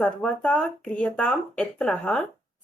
సర్వతా క్రియతాం యత్నః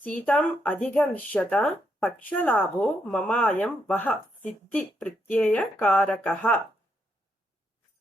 సీతాం అధిగమిష్యత పక్షలాభో మమాయం వహ సిద్ధి ప్రత్యయ కారకః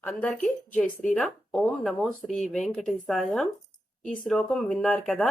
అందరికీ జై శ్రీరామ్. ఓం నమో శ్రీ వెంకటేశాయ. ఈ శ్లోకం విన్నారు కదా?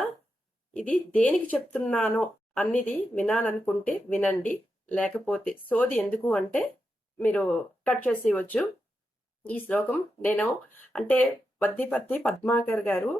ఇది దేనికి చెప్తున్నానో అన్నిది వినాలనుకుంటే వినండి లేకపోతే సోది ఎందుకు అంటే మీరు కట్ చేసేయవచ్చు ఈ శ్లోకం నేను అంటే పద్దిపత్తి పద్మాకర్ గారు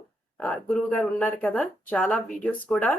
గురువు గారు ఉన్నారు కదా. చాలా వీడియోస్ కూడా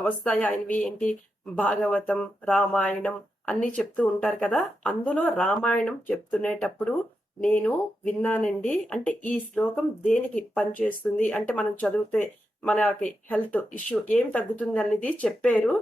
వస్తాయి. ఆయనవి ఏంటి? భాగవతం రామాయణం అన్ని చెప్తూ ఉంటారు కదా. అందులో రామాయణం చెప్తునేటప్పుడు నేను విన్నానండి. అంటే ఈ శ్లోకం దేనికి పనిచేస్తుంది? అంటే మనం చదివితే మనకి హెల్త్ ఇష్యూ ఏం తగ్గుతుంది అనేది చెప్పారు.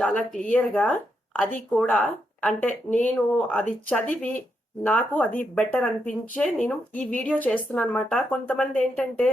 చాలా క్లియర్గా అది కూడా అంటే నేను అది చదివి నాకు అది బెటర్ అనిపించే నేను ఈ వీడియో చేస్తున్నాను అనమాట కొంతమంది ఏంటంటే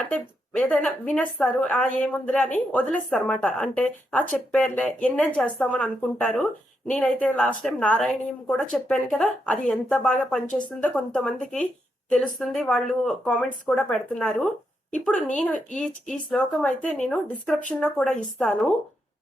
అంటే ఏదైనా వినేస్తారు ఆ ఏముందిలే అని వదిలేస్తారు అనమాట అంటే ఆ చెప్పారులే ఎన్నేం చేస్తామని అనుకుంటారు. నేనైతే లాస్ట్ టైం నారాయణీయం కూడా చెప్పాను కదా అది ఎంత బాగా పనిచేస్తుందో కొంతమందికి తెలుస్తుంది వాళ్ళు కామెంట్స్ కూడా పెడుతున్నారు. ఇప్పుడు నేను ఈ ఈ శ్లోకం అయితే నేను డిస్క్రిప్షన్లో కూడా ఇస్తాను.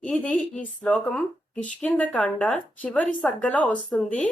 ఇది ఈ శ్లోకం కిష్కింద కాండ చివరి సగ్గలో వస్తుంది.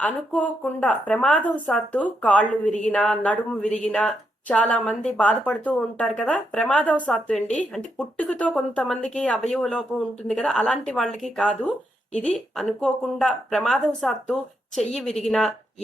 అనుకోకుండా ప్రమాదవశాత్తు కాళ్ళు విరిగినా నడుము విరిగినా చాలా మంది బాధపడుతూ ఉంటారు కదా. ప్రమాదవశాత్తు అండి అంటే పుట్టుకతో కొంతమందికి అవయవ లోపం ఉంటుంది కదా. అలాంటి వాళ్ళకి కాదు. ఇది అనుకోకుండా ప్రమాదవశాత్తు చెయ్యి విరిగిన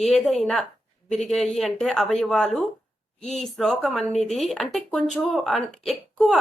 ఏదైనా విరిగాయి అంటే అవయవాలు ఈ శ్లోకం అనేది అంటే కొంచెం ఎక్కువ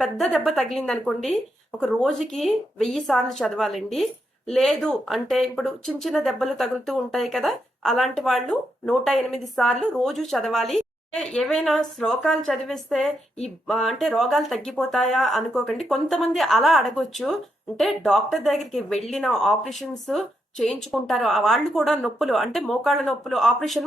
పెద్ద దెబ్బ తగిలింది అనుకోండి ఒక రోజుకి వెయ్యి సార్లు చదవాలండి. లేదు అంటే ఇప్పుడు చిన్న చిన్న దెబ్బలు తగులుతూ ఉంటాయి కదా అలాంటి వాళ్ళు నూట ఎనిమిది సార్లు రోజు చదవాలి. ఏవైనా శ్లోకాలు చదివిస్తే ఈ అంటే రోగాలు తగ్గిపోతాయా అనుకోకండి. కొంతమంది అలా అడగొచ్చు. అంటే డాక్టర్ దగ్గరికి వెళ్ళిన ఆపరేషన్స్ చేయించుకుంటారు. ఆ వాళ్ళు కూడా నొప్పులు అంటే మోకాళ్ళ నొప్పులు ఆపరేషన్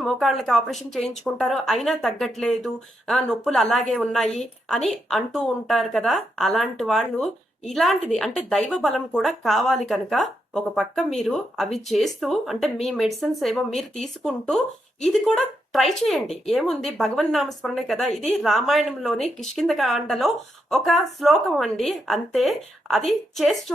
మోకాళ్ళకి ఆపరేషన్ చేయించుకుంటారు అయినా తగ్గట్లేదు. ఆ, నొప్పులు అలాగే ఉన్నాయి అని అంటూ ఉంటారు కదా. అలాంటి వాళ్ళు ఇలాంటిది అంటే దైవ బలం కూడా కావాలి కనుక ఒక పక్క మీరు అవి చేస్తూ అంటే మీ మెడిసిన్స్ ఏమో మీరు తీసుకుంటూ ఇది కూడా ట్రై చేయండి. ఏముంది? భగవన్ నామస్మరణే కదా. ఇది రామాయణంలోని కిష్కింద కాండలో ఒక శ్లోకం అండి. అంతే. అది చేసి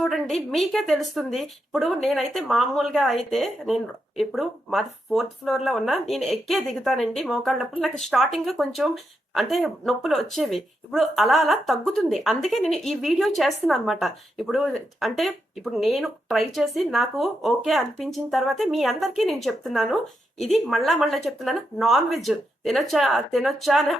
చూడండి. మీకే తెలుస్తుంది. ఇప్పుడు నేనైతే మామూలుగా అయితే నేను ఇప్పుడు మాది ఫోర్త్ ఫ్లోర్లో ఉన్నా. నేను ఎక్కే దిగుతానండి. మోకాళ్ళప్పుడు నాకు స్టార్టింగ్ కొంచెం అంటే నొప్పులు వచ్చేవి. ఇప్పుడు అలా అలా తగ్గుతుంది. అందుకే నేను ఈ వీడియో చేస్తున్నాను అనమాట ఇప్పుడు అంటే ఇప్పుడు నేను ట్రై చేసి నాకు ఓకే అనిపించిన తర్వాతే మీ అందరికీ నేను చెప్తున్నాను. ఇది మళ్ళా మళ్ళా చెప్తున్నాను. నాన్ వెజ్ తినొచ్చా తినొచ్చా అని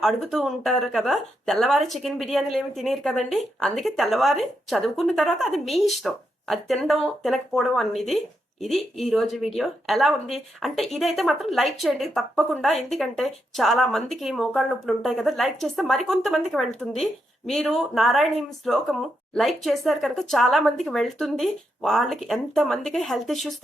అడుగుతూ ఉంటారు కదా. తెల్లవారి చికెన్ బిర్యానీలు ఏమి తినేరు కదండి. అందుకే తెల్లవారి చదువుకున్న తర్వాత అది మీ ఇష్టం. అది తినడం తినకపోవడం అనేది ఇది ఈ రోజు వీడియో. ఎలా ఉంది? అంటే ఇదైతే మాత్రం లైక్ చేయండి తప్పకుండా. ఎందుకంటే చాలా మందికి మోకాళ్ళ నొప్పులు ఉంటాయి కదా లైక్ చేస్తే మరికొంతమందికి వెళ్తుంది. మీరు నారాయణ శ్లోకము లైక్ చేశారు కనుక చాలా మందికి వెళ్తుంది. వాళ్ళకి ఎంత మందికి హెల్త్ ఇష్యూస్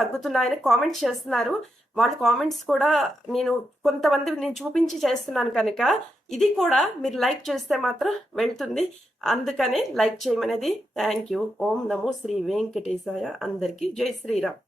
తగ్గుతున్నాయని కామెంట్స్ చేస్తున్నారు. వాళ్ళ కామెంట్స్ కూడా నేను కొంతమంది నేను చూపించి చేస్తున్నాను కనుక ఇది కూడా మీరు లైక్ చేస్తే మాత్రం వెళ్తుంది. అందుకనే లైక్ చేయమనేది. Thank you. ఓం నమో శ్రీ వెంకటేశాయ. అందరికీ జై శ్రీరామ్.